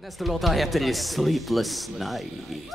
Nästa låt heter Sleepless Night.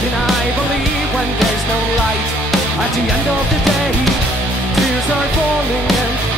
Can I believe when there's no light at the end of the day? Tears are falling and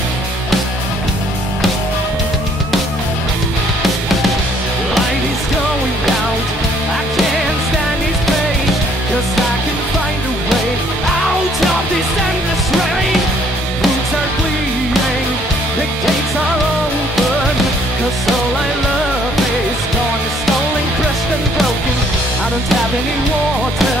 gates are open. Cause all I love is gone, stolen, crushed, and broken. I don't have any water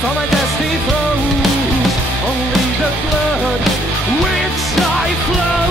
for my dusty throat. Only the blood which I flow.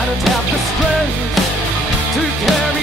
I don't have the strength to carry